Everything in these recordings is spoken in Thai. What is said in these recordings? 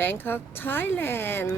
Bangkok Thailand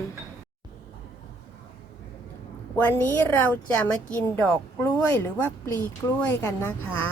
วันนี้เราจะมากินดอกกล้วยหรือว่าปลีกล้วยกันนะคะ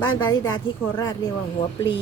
บ้านบาริดาที่โคราชเรียกว่าหัวปลี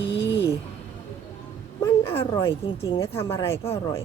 มันอร่อยจริงๆนะทำอะไรก็อร่อย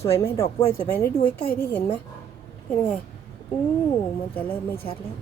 สวยไหมดอกกล้วยสวยไหมได้ดูใกล้ได้เห็นไหมเป็นไงอู้มันจะเริ่มไม่ชัดแล้ว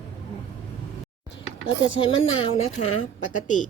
เราจะใช้มะนาวนะคะ ปกติ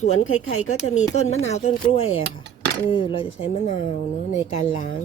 สวนใครๆก็จะมีต้นมะนาวต้นกล้วยอะค่ะ เออเราจะใช้มะนาวเนาะในการล้าง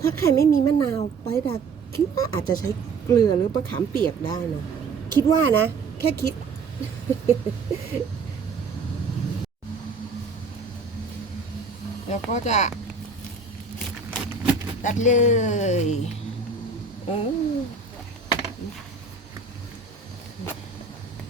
ถ้าใครไม่มีมะนาวไปดาคิดว่าอาจจะใช้เกลือหรือมะขามเปียกได้เนาะคิดว่านะ แค่คิด แล้วก็จะ ตัดเลยอืม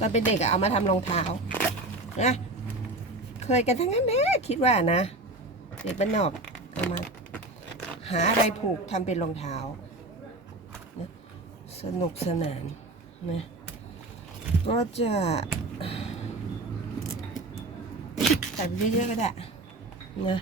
ตอนเป็นเด็กเอามาทำรองเท้านะเคยกันทั้งนั้นแหละคิดว่านะ เด็กบ้านนอกเอามา หาอะไรผูกทำเป็นรองเท้านะสนุกสนานนะก็จะใส่ไปเยอะๆก็ได้นะ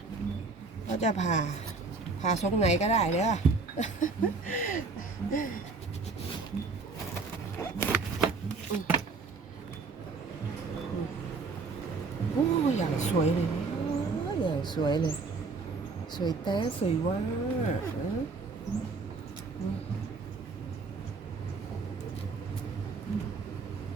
ก็จะผ่าผ่าทรงไหนก็ได้เด้อโอ้อย่าง สวยเลยโอ้อย่างสวยเลย สวยแต่สวยว่า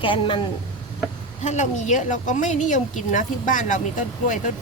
แกนมัน ถ้าเรามีเยอะเราก็ไม่นิยมกินนะที่บ้านเรามีต้นกล้วยต้น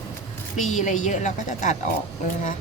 ปลีอะไรเยอะเราก็จะตัดออกนะคะ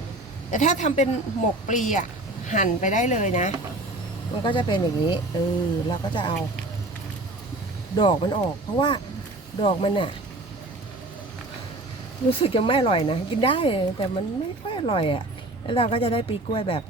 แต่ถ้าทำเป็นหมกปลีอะหั่นไปได้เลยนะ มันก็จะเป็นอย่างนี้ เออ เราก็จะเอา ดอกมันออก เพราะว่าดอกมันน่ะรู้สึกจะไม่อร่อยนะ กินได้ แต่มันไม่ค่อยอร่อยอะ่ะแล้วเราก็จะได้ปีกล้วยแบบ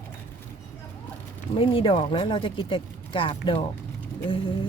ไม่มีดอกนะ เราจะกินแต่กาบดอกเออ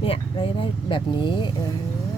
เนี่ยเราจะได้แบบนี้เออ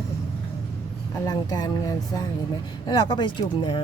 อลังการงานสร้างเห็นไหมแล้วเราก็ไปจุ่มน้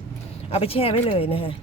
ำเอาไปแช่ไว้เลยนะฮะ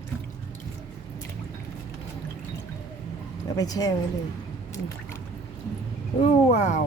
เอาไปแช่ไว้เลยว้าว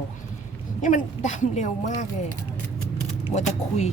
นี่มันดำเร็วมากเลยมัวแต่คุย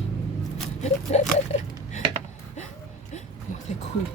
มัวแต่คุย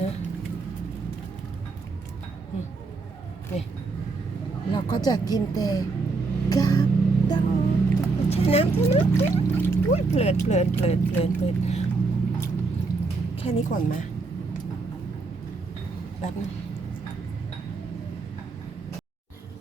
นะอืมนี่เราก็จะกินแต่กาบดองใช้น้ำใช่ไหมอุ้ยเพลิดเพลินเพลินเพลินเพลินแค่นี้ก่อนมา แบบนึง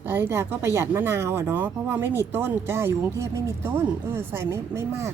ปาริดาก็ประหยัดมะนาวอะเนาะ เพราะว่าไม่มีต้นจ้าอยู่กรุงเทพไม่มีต้น เออ ใส่ไม่ไม่มาก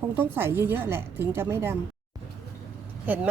คงต้องใส่เยอะๆแหละ ถึงจะไม่ดำ เห็นไหม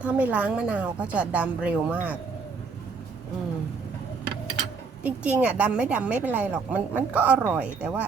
ถ้าไม่ล้างมะนาวก็จะดำเร็วมาก อืมจริงๆอะดำไม่ดำไม่เป็นไรหรอก มันมันก็อร่อยแต่ว่า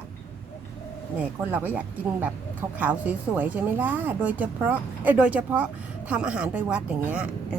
เนี่ยคนเราก็อยากกินแบบขาวๆสวยๆใช่ไหมล่ะ โดยเฉพาะเอโดยเฉพาะทำอาหารไปวัดอย่างเงี้ย เอ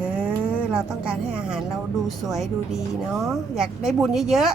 อ เราต้องการให้อาหารเราดูสวยดูดีเนาะ อยากได้บุญเยอะ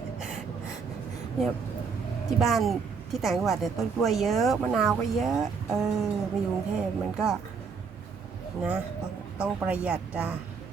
ๆ เนี่ยที่บ้านที่ต่างจังหวัดเนี่ยต้นกล้วยเยอะมะนาวก็เยอะ เออมาอยู่กรุงเทพมันก็นะต้องต้องประหยัดจ้ะ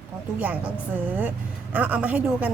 เพราะทุกอย่างต้องซื้อ เอาเอามาให้ดูกัน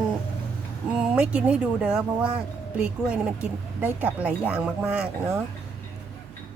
ไม่กินให้ดูเด้อเพราะว่า ปลีกล้วยนี่มันกินได้กับหลายอย่างมากๆเนาะ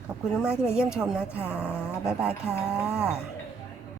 ขอบคุณมากๆที่มาเยี่ยมชมนะคะ บ๊ายบายค่ะ